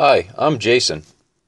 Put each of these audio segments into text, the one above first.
Hi, I'm Jason.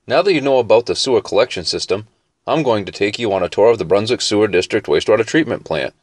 Now that you know about the sewer collection system, I'm going to take you on a tour of the Brunswick Sewer District wastewater treatment plant.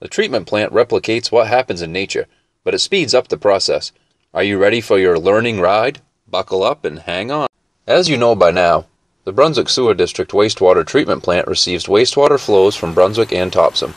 The treatment plant replicates what happens in nature, but it speeds up the process. Are you ready for your learning ride? Buckle up and hang on. As you know by now, the Brunswick Sewer District wastewater treatment plant receives wastewater flows from Brunswick and Topsham.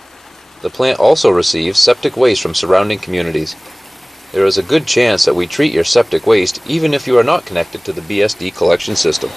The plant also receives septic waste from surrounding communities. There is a good chance that we treat your septic waste even if you are not connected to the BSD collection system.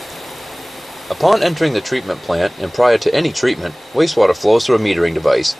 Upon entering the treatment plant and prior to any treatment, wastewater flows through a metering device.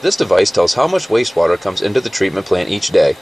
This device tells how much wastewater comes into the treatment plant each day.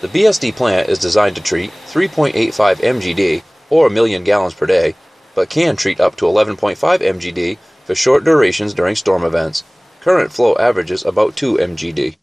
The BSD plant is designed to treat 3.85 mgd, or a million gallons per day, but can treat up to 11.5 mgd for short durations during storm events. Current flow averages about 2 mgd.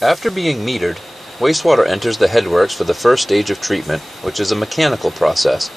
After being metered, wastewater enters the headworks for the first stage of treatment, which is a mechanical process.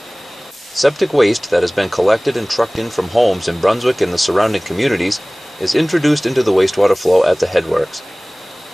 Septic waste that has been collected and trucked in from homes in Brunswick and the surrounding communities is introduced into the wastewater flow at the headworks.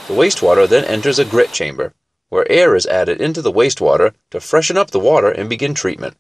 The wastewater then enters a grit chamber, where air is added into the wastewater to freshen up the water and begin treatment.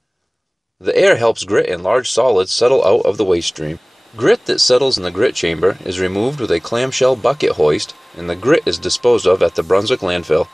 The air helps grit and large solids settle out of the waste stream. Grit that settles in the grit chamber is removed with a clamshell bucket hoist, and the grit is disposed of at the Brunswick landfill.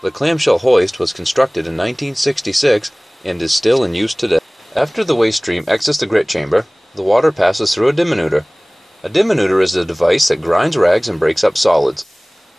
The clamshell hoist was constructed in 1966 and is still in use today. After the waste stream exits the grit chamber, the water passes through a diminutor. A diminutor is a device that grinds rags and breaks up solids.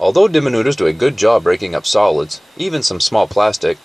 Although diminutors do a good job breaking up solids, even some small plastic,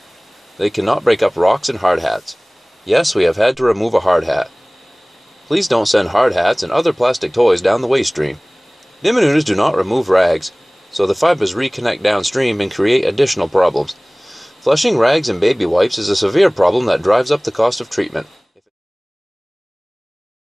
they cannot break up rocks and hard hats. Yes, we have had to remove a hard hat. Please don't send hard hats and other plastic toys down the waste stream. Diminutors do not remove rags, so the fibers reconnect downstream and create additional problems. Flushing rags and baby wipes is a severe problem that drives up the cost of treatment.